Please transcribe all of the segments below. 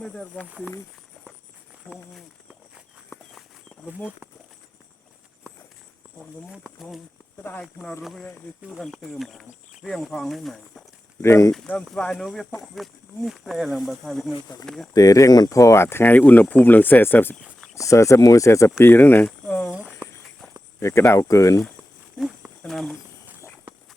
ไม่ได้บางทีคงละมุดคงละมุดคงก็ได้ขนาดรู้ว่าจะสู้กันเติมหาเรียงทองให้ใหม่เรียงเดิมสบายนู้นเวียพกเวียนี่เตะหลังบัตรไทยวิทย์นู้นสักเวียแต่เรียงมันพออะไงอ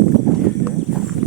ุ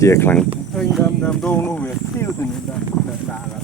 ទាខ្លាំងឃើញដើមដើមដូងនោះវាស៊ីលទៅនេះដាក់ដាក់ឡើង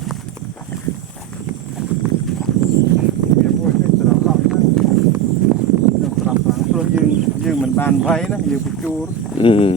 វាមួយនេះត្រង់ឡប់ហ្នឹងយើងត្រង់ខ្លាំងព្រោះយើងយើងមិនបានវាយណាយើងបញ្ជូរ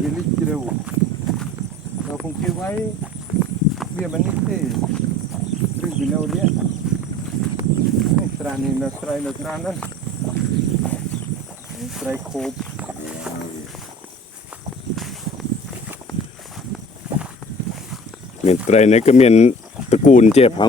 វាលិចជ្រៅដល់ពងគេវាយវាមិននេះទេគឺវានៅនេះត្រានេះនៅស្រ័យនៅត្រានោះស្រ័យខូប เดิมดูนู่นเวียซิ่วถึงนี่ได้ได้ได้แล้วเวียพวกที่เราเล่านั่นเราปรับหลังเรายืนยืนมันบานไว้นะยืนไปจูรอืมยืนลิจิเร็วเราคงคิดไว้เวียมันนี่เท่รึบินเอาเนี้ยนี่ตรานี่นะตรายนะตรานั่นนี่ตรายโคบเมียนไตรเนี่ยก็เมียนตระกูลเจ็บเฮา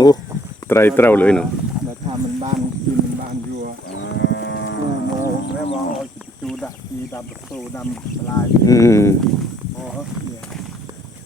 ไตรเต้าเลยเนาะมาทำมันบ้านกินมันบ้านยัวกูโมแม่มองเอาจูดักจีดำโซดำลายอืมอ๋อเนี่ย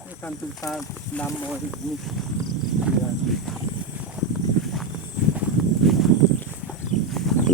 ให้การศึกษาดำโอ้ยนี่เนี่ย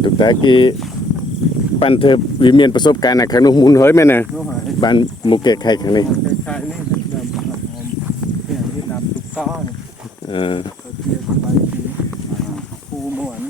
ตุกตากี้ปันเธอวิเมียนประสบการณ์นะครั้งนู้นหมุนเฮ้ยแม่น่ะรู้ไหมบ้านหมุกเกะไข่ครั้งนี้ ตุกก้อนเออเขาเทียบใบสีภูหมวน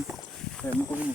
เต็มกุ้ง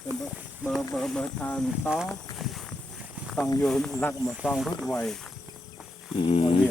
เป็นเบอร์เบอร์เบอร์เบอร์ทานต้อต้องโยนลักมาต้องรุดไวอืโอ้มย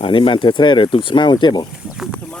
อันนี้บ้านเธอแท้เลยตุกสมาเจ็บบ่ตุกสมา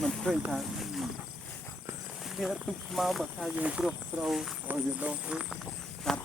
มันเคยทานเนี่ยตุกสมาแบบทานยังกรุบเราโอ้ยโดนจับ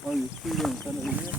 โอ้ยที่ยังกันอะไรเนี่ย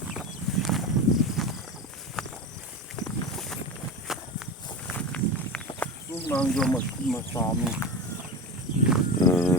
ลูกน้ องโยมมามาซ้อมเนี่ยเออ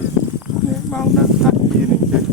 เนี่ยบางนักตัดทีหนึ่งเจ็ด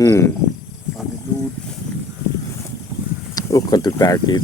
อืมเอาไปดูโอ้คนตุกตากี้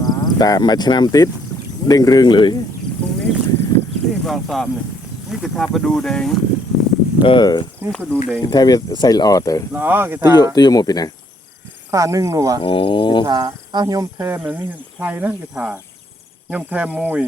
ฟ้าตามาชนามติดเด้งเรืองเลย ตรงนี้นี่บางสามนี่นี่คือทาประดูแดงเออนี่ประดูแดงแท้เวียใส่ละออเตอล้อกีตุตาโยร์ตุโยโมปินะค่าหนึ่งหนูวะอ๋อกีตาร์อ้าวยมแทมอันนี้ไทยนะกีตาร์ยมแทมมุย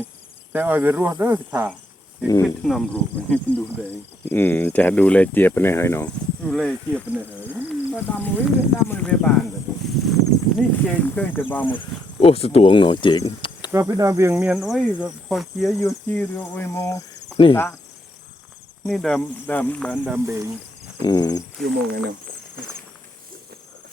แต่เอาไปรวดเด้อกีตาร์นี่พิษนำรูปอันนี้เป็นดูแดงอืมจะดูแลเจียบไปในเฮ้ยเนาะดูเลยเกียบไปเลยมาดำไว้ดำมันเวบานเลยนี่เจนเคยจะบางหมดโอ้สตวงเนาะเจ๋งก็ไปดาวเบียงเมียนโอ้ยก็พอเกียโยจีเรียวโอ้ยโมนี่ตะนี่เดิมเดิมเดิมเดิมเบงอืมอยู่โมงไงเนี่ย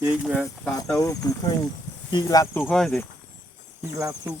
จีกเนี่ยตาเต้าผมเคยจีกลักตุกเคยสิจีกลักตุก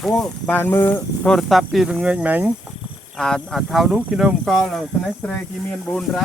โอ้บานมือโทรศัพท์ปีเป็นเงยไหมอาจอาจเท่านุกินมก็เราสนัยสนัยกิเมียนบุญไร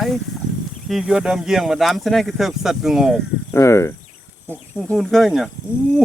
ที่ยัวเดิมเยียงมาดำสนัยก็เทิบสัตว์งอกเออพูพูนเคยเนี่ยอู้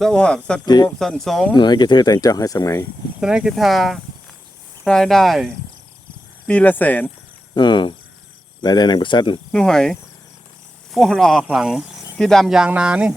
สวัสดิ์สัตว์กระบอกสันสองหน่วยกระเธอแต่งเจ้าให้สมัยสนายกีตาร์รายได้ ปีละแสนเออได้ได้นางประสัตหน่วยโอ้รอขลังกีดำยางนานี่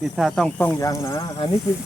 กีตาร์ต้องต้องยางนาอันนี้คือ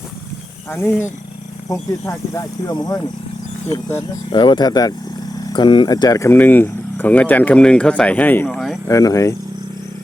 อันนี้คงกีตาร์กีได้เชื่อมห้อยนี่เชื่อมเสร็จนะเออว่าถ้าแต่คนอาจารย์คำนึงของอาจารย์คำนึงเขาใส่ให้หน่อยเออหน่อย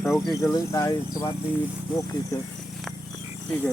เรากีก็เลยได้สวัสดีโลกกีก็กีก็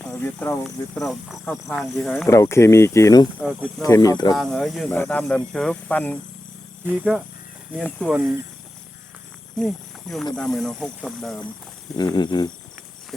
เอ่อเวียดเราเวียดเราเข้าทางกีเลยเราเคมีกี่นู้เออติดเราเคมีเข้าทางเออยืนตัวดำดำเชิฟปันทีก็เมียนส่วนนี่อยู่มาดำเนาะหกสัปดาห์อืมอืมอืมแ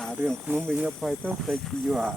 ต่หาเรื่องนุ่มเองก็ไปเต้าแต่อยู่อะ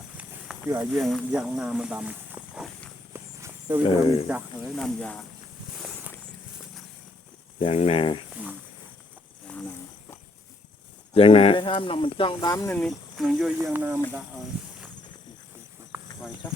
อยู่อะยังยังนามาดำเต้าวิตามินจักเลยดำยาอย่างนายังนาอย่างนาไปห้ามนำมันจ้องดำนี่นี่มันอยู่ยังนามาดำเออไปสัก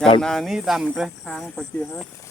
อย่าง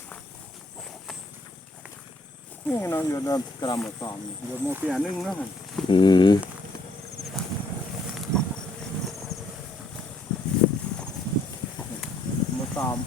นามันดักนากันนาเหรอดักทางเนี่ยได้เหมือนกับปัวอย่างนานี้ดำไปค้างไปเจียเฮ้ยนี่น้อยู่ดิมกระมสอมอยู่โมเปียนึ่งเนาะอืมโมสอม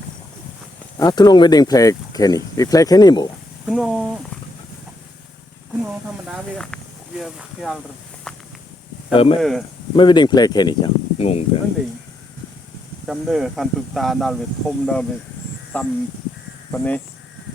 อะทุนงเวดดิ้งเพลงแค่นี้เด็กเพลงแค่นี้บ่คุณน้องคุณน้องธรรมดาเวียเวียเวียเออไม่ไม่เวดดิ้งเพลงแค่นี้จ้ะงงจังนั่นเองจำเด้อคันตุกตาดาลเวททมดาลเวทตำปะเน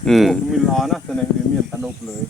อืมมีล้อนะแสดงว่ามีอันตนกเลย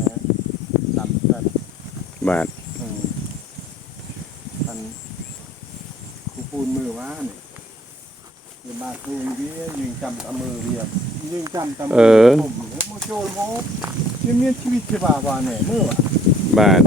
นะตำแบบบาทอืมอันครูปูนมือว่าเนี่ยเดี๋ยวบาดตูเวียยิงจำตะมือเวียยิงจำตะมืผมเนี่ยโมโจลโมยังมีชีวิตชีวาว่าเนี่ยมือว่ะบาท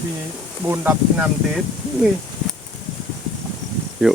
ที่บุญดับนำติดนี่ อยู่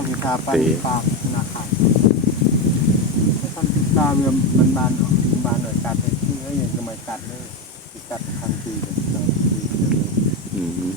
ต้องพิธาไปปากธนาคารไม่ทำติดตามเนี่ยมันบานหรอกมันบานหน่อยกัดเลยที่ให้ยังทำไมกัดเลยกัดทันทีเลยทันทีเลยอืม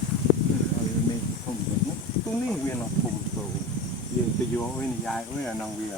เอาไม่ทุ่มเลยนะตรงนี้เวียนเราทุ่มโตยืนจะโยไว้ในยายเอ้ยนางเวีย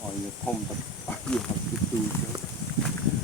อ๋อยทุ่มแบบอยู่กับติดตูเจ้า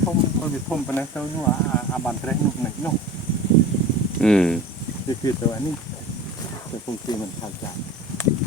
ทุ่มเอาไปทุ่มไปนะเจ้าหนูอะอาบันเทรนุกหนึ่งนุกอืมคือคือตัวนี้แต่คงคือมันขาดใจ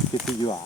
คือที่อยู่อะ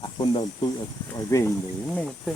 อะคนเดินตู้เอาเวงเลยไม่ใช่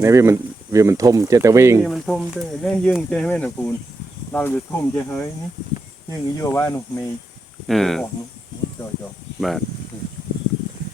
ในเวมันเวมันทมเจแต่เวง นี่มันทุ่มเต้เนี่ยยึงเจ้ให้แม่หนูปูนเราจะทุ่มเจ้เฮ้ยนี่ยึงอยู่ว่าหนูไม่อ่าออกหนูจอยจอยบาท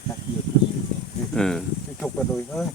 ตักเยอะอ่าจะจกกระโดยเอ้ย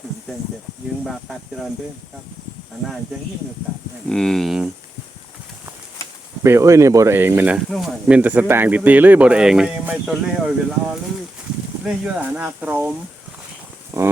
ถึงเจงเจ็บยืงบาตัดเจริญด้วยครับอันนั้นจะยิ่งเดือดตัดอืม เปเอ้ยนี่บ่ได้เองแม่นนะนู่นมีแต่สตางค์ตีๆเลยบ่ได้เองนี่ ไม่ไม่ตัวเล่เอาเวลาเลยเล่ยุ่งอ่านากรมอ๋อ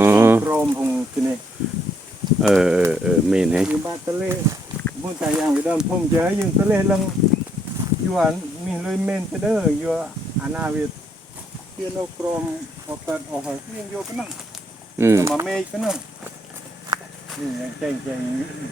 กรมของที่นี่เออเออเออเมนให้ยืงบาตะเล่มุ่งใจอย่างไปเดิมทุ่มเจอยืงตะเล่ลังอยู่อันนี่เลยเมนเด้ออยู่อานาเวทเพียนเอากรมเอาเปิดเอาหอยยังอยู่ก็นั่งอืมมาเมย์ก็นั่งนี่ยังเจ๋งเจ๋ง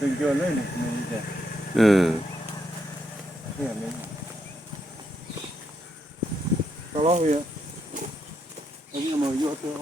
ดึงโยนเลยนี่นี่เจ๋งเออเนี่ยนี่ก็ร้องเวียอันนี้ม Iya, iya. Kalau ya. Ini mau yuk tuh.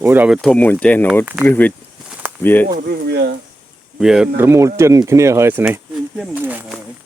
Oh, dah betul muncul, no, rih vi, vi, vi, remul jen kini hari sini. Jen kini hari.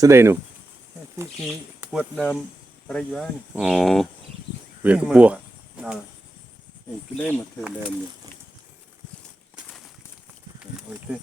ស្ដីនោះទីទីពួតដើមរៃវ៉ានេះអូវាកពស់ដល់ឯងគេមកធ្វើដើមនេះ пройти.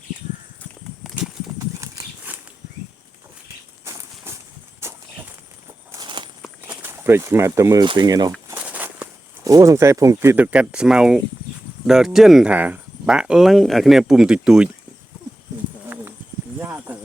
ព្រិចមកទៅមើលពីថ្ងៃនោះអូសង្ស័យភងគីទៅកាត់ស្មៅដល់ចិនថា បាក់លឹងអាគ្នាពុំទុយទុយយ៉ាទៅ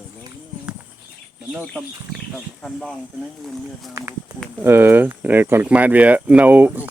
នៅតំតំខាន់បងទៅនេះមានមានតាមរូបពួនអឺគាត់ខ្មែរវានៅ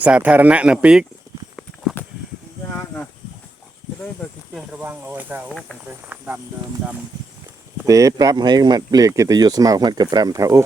សាធារណៈនៅពី ទេបើគេចេះរវាងអោយថាអូកន្ទេដាំដើមដាំទេប្រាប់ឲ្យមាត់ព្រាគេទៅយកស្មៅមាត់ក៏ប្រាប់ថាអូ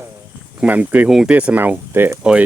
មិនគេហួងទេស្មៅតែអោយ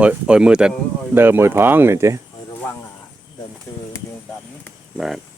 អោយអោយមើលតែដើមមួយផងនេះចេះអោយរវាងដើមជើយើងដាំបាទ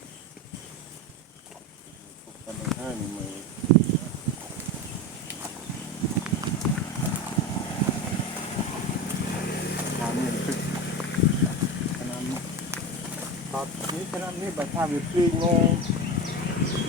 នេះក្រាប់នេះបើថាវាព្រីងោម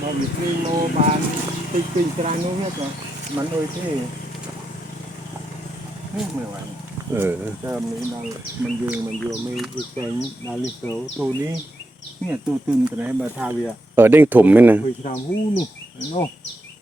កវាព្រីងោបានតិចពេញច្រើននោះហ្នឹងក៏មិនអុយទេនេះមើលបានអឺចាំនេះដល់មិនយើងមិនយកមេវាចេញដល់លីសូទូនេះនេះទូទឹមតែបើថាវាអឺដេងធំមែនណាអុយឆ្នាំហ៊ូនោះនោះ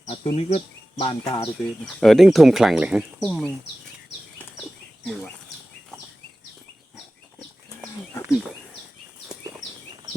អាទូនេះក៏បានការទៅទេអឺដេងធំខ្លាំងលេះធំមែនមើលបាន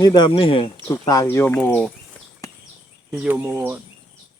นี่เดิมนี่เหรอสุกตากิโยโมกิโยโม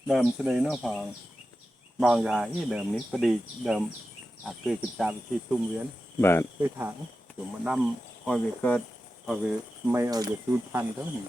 เดิมเสดยเนาะพองบางอย่างนี่เดิมนี้พอดีเดิมอาจเคยกิจการที่ตุ้มเรียนបាទไปถังถึงมาดำเอาไปเกิดเอาไปไม่เอาไปสูดพันธุ์เท่านี้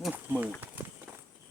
อื้อมือ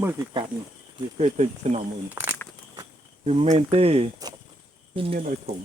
มือกี่กัดนี่ที่เคยติดสนามมือคือเมนเต้ที่เมียนเอาถุงยิงเก่งเลยจ้ะน่าดำไปเจอเน่าอะเราไปเจอหน้าเต้ មានមានឲ្យធំ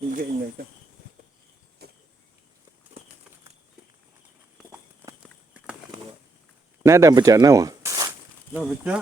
និយាយនៅចាណែដើមបច្ចាណៅដើមបច្ចា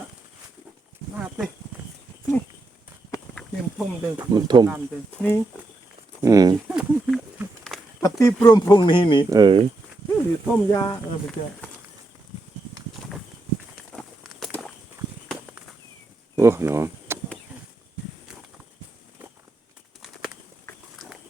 ណាទេនេះមានធំទេមានធំនេះអឺអតិព្រមភងនេះនេះអឺវាធំយ៉ាបច្ចាអូណោ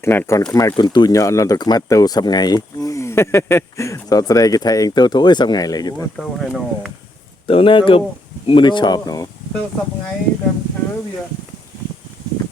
ขนาดก่อนขมาดคนตูเนาะเราต้องขมาดเตาสับไงอืมสอนแสดงกีไทยเองเตาโถยสับไงเลยกีโอ้ไทยเต้าให้หนอเตาน่าก็มันได้ชอบเนาะเต้าสับไงดำเชื้อเวีย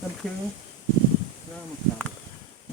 ดำเชื้อน้ำครับ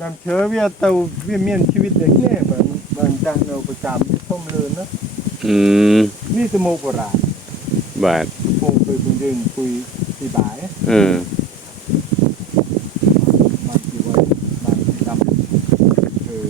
ดำเชื้อเวียเต้าเวียเมียนชีวิตเด็กแน่บางบางจังเราประจำต้มเลือนนะอืมนี่สมุโบราณบาดพงเคยคุณยืนคุยที่บ่ายเออ บางทีไว้บางทีดำคือ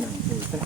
หนังคือเต้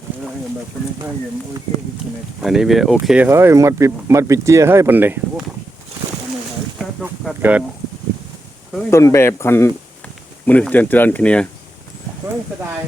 เอออย่างแบบคนนี้ให้เห็นโอ้ยเท่ที่สุดในอันนี้เวียโอเคเฮ้ยมัดปิมัดปิเจียเฮ้ยปันเลยอันนี้ไหนกระดกกระดเกิดเคยต้นแบบคนมนุษย์เจริญเจริญขึ้นเนี่ยเคยแสดง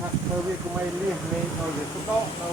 ถ้าเธอเรียกก็ไม่เรียกไม่เอาเดี๋ยวก็ต้องเอา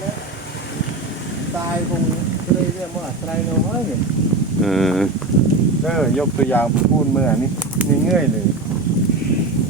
เนี่ยตายคงจะได้เรียกว่าตายเนาะเฮ้ยเออเด้อยกตัวอย่างผมพูดเมื่อนี่นี่เงื่อยเลย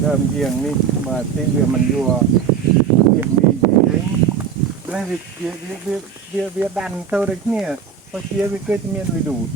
เริ่มเยียงนี่มาที่เรือมันยัวเรียกมีเยียง แล้วเวียเวียเวียเวียเวียดันเท่าเด็กเนี่ยพอเชียร์เวียเกิดจะเมียนไปดูด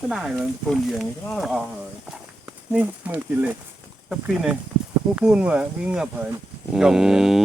ก็ได้เลยคนเยียงนี่ก็อ๋อเลยนี่มือกินเลยกับพี่เนี่ยผู้พูดว่าวิ่งเงือบเหยอืม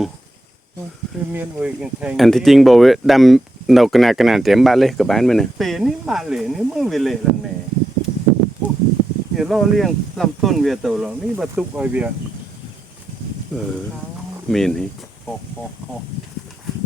คือเมียนเวยยังแทงอันที่จริงบอกว่าดำเราก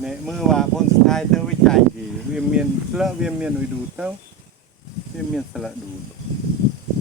ให้โอ้โหโอ้เนี่ยมือว่าบนสุดท้ายเต้าวิจัยทีเวียนเมียนสละเวียนเมียนอุยดูดเต้าเวียนเมียนสละดูด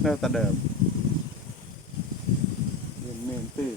แนวตะเดิมเวียนเมียนตื้อ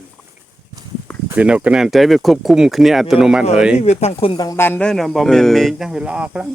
คือเรากระนาดใจเวียควบคุมขึ้นเนี่ยอัตโนมัติเฮ้ยนี่เวียทั้งคนทั้งดันเด้อเนาะบ่เมียนเออเมงจังเวลาออกครั้ง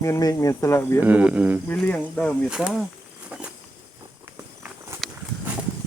เมียนเมงเมียนสละเวียนอืดูมดอืมเวียนเลี้ยงเดิมเวียเต้า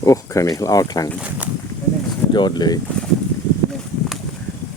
โอ้ข้างนี้เราเอาครั้งอันนี้ยอดเลย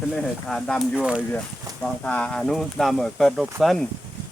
อันนี้ทาดำอยู่ไอ้เวียลองทาอนุดำเออเกิดรบสัน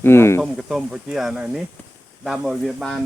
อืมต้มกระต้มพอเจียนอันนี้ดำเอาเวียบาน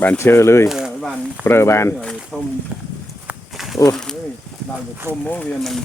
บานเชื่อเลย ออบานเปรอะบานออต้มโอ้เลยดำไปต้มโมเวียมัน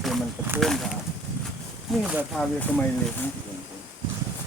เวียมันกระเพื่อมค่ะนี่แบบทาเวียทำไมเล็กนี่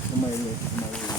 ทำไมเล็กทำไมเล็ก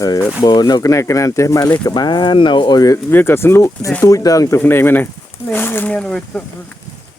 เออบเรากระนาดกระนาดใจมาเลยกับบ้านเราโอ้ยเวียก็สนุสตูดังตัวคนเองไหมนะเล็กเวียเมียนเวียตุ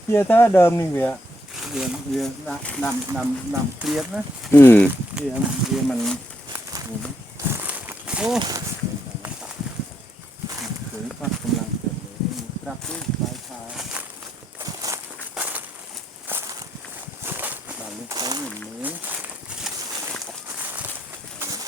เพียถ้าเดิมนี่เวีย เวียเวียดำดำดำเกลียดนะอืมเวียเวียมันโอ้สวยพักกำลังเกิดเลยรับที่ปลายเท้าบานนี้เขาเหมือนนี้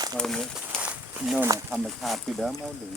เขาเนี่ยโน่นน่ะธรรมชาติคือเดิมเอาถึง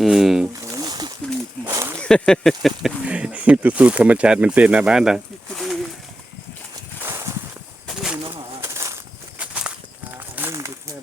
อืมโอ้โหนี่คิดดีสมองตัวสูตรธรรมชาติมันเต้นหนะบ้านตา คิดดีนี่เนาะฮะอ่าอันนี้จะเพิ่ม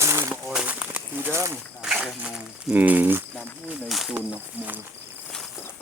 มอกมือมาออยทีเดิมตามแกมูอืมดำมือในจูนเนาะมู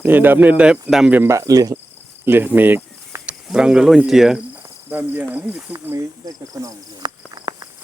นี่ดำนี่ได้ดำเบียมบะเลียเลียเมกตรังกะลุ่นเจียดำเยียงอันนี้ไปทุกเมตรได้กระขนมเพียง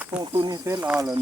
พวกตัวนี้เซลล์เอาเลย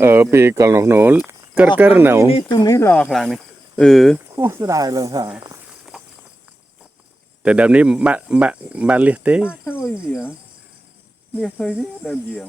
เออปีก่อนหนหนูกระกระหนาวนี่ตัวนี้รอครั้งนี้เออโคตรเสียดายเลยค่ะแต่ดำนี้บะบะบะเลียเต้เคยเบียงเบียเคยเบียงเดิมเบียงโอ้ยแต่ว่าชนะเบียงอืมชนะเบียงก็เงียนเมฆโมเต็มเดิมเบียเตาบาดเป็นข้าปรับปรุงอุ่นทุกสามบาทนี่เดิมก็อยู่นะเรียกมันพ่อมาเรียงเมฆครับครับห้ามได้เคลียร์ให้ก็เรียกเคยเบียงบ่บางมันตัวปรับก็ห้ามได้เคลียร์ให้หนูโอ้มันก็เรียกเออก็เรียกเคยเบียง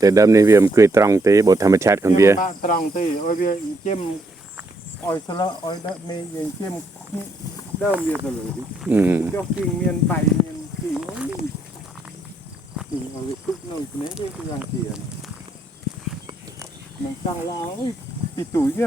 តែដើមនេះវាមិនគួយត្រង់ទេបើធម្មជាតិខ្លួនវាបាក់ត្រង់ទេឲ្យវាជិមឲ្យស្លឹកឲ្យដើមមេយើងជិមដើមវាទៅលើចុះជាងមានបៃមានជាងអូយជាងឲ្យវាទុកនៅនេះវាយ៉ាងជាមិនចង់ឡើយពីទូវា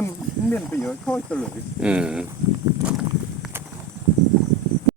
មានប្រយោជន៍ខុសទៅលើអឺ